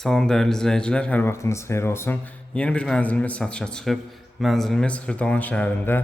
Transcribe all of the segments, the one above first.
Salam dəyərli izləyicilər, hər vaxtınız xeyir olsun. Yeni bir mənzilimiz satışa çıxıb. Mənzilimiz Xırdalan şəhərində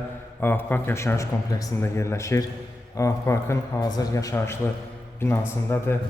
AF Park yaşayış kompleksində yerləşir. AF Parkın hazır yaşayışlı binasındadır.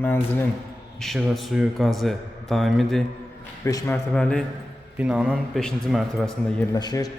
Mənzilin işığı, suyu, qazı daimidir. 5 mərtəbəli binanın 5-ci mərtəbəsində yerləşir.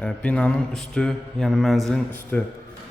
E, Binanın üstü, yəni mənzilin üstü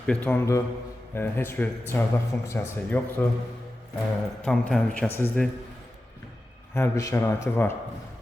betondur. E, Heç bir çardaq funksiyası yoxdur. E, Tam təhlükəsizdir. Hər bir şəraiti var.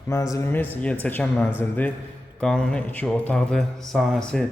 Mənzilimiz yelçəkən mənzildir. Qanuni 2 otaqdır. Sahəsi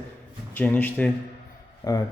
genişdir.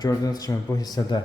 Gördüyünüz kimi bu hissədə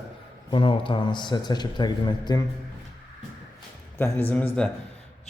qonaq otağını sizə çəkib təqdim etdim. Dəhlizimiz də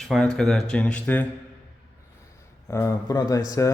kifayət qədər genişdir. Burada isə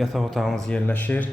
yataq otağımız yerləşir.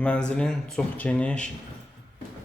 Mənzilin çox geniş,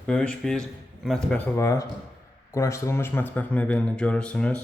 böyük bir mətbəxi var. Quraşdırılmış mətbəx mebelini görürsünüz.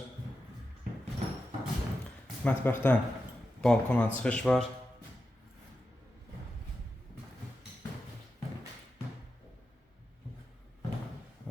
Mətbəxdən balkona çıxış var.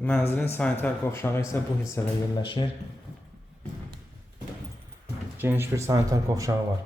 Mənzilin sanitar qovşağı isə bu hissədə yerləşir. Geniş bir sanitar qovşağı var.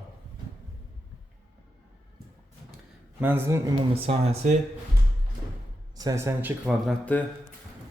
Mənzilin ümumi sahəsi 82 kvadratdır.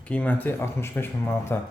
Qiyməti 65 min manata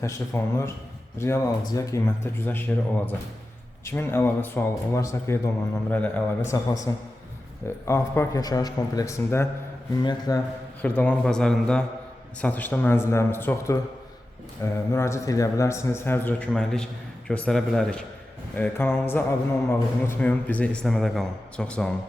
təklif olunur. Real alıcıya qiymətdə güzəşt yeri olacaq. Kimin əlavə sualı olarsa qeyd olunan nömrə ilə əlaqə saxlasın. E, AF Park yaşayış kompleksində ümumiyyətlə Xırdalan bazarında satışda mənzillərimiz çoxdur. E, Müraciət edə bilərsiniz. Hər cürə köməklik göstərə bilərik. E, Kanalımıza abunə olmağı unutmayın. Bizi izləmədə qalın. Çox sağ olun.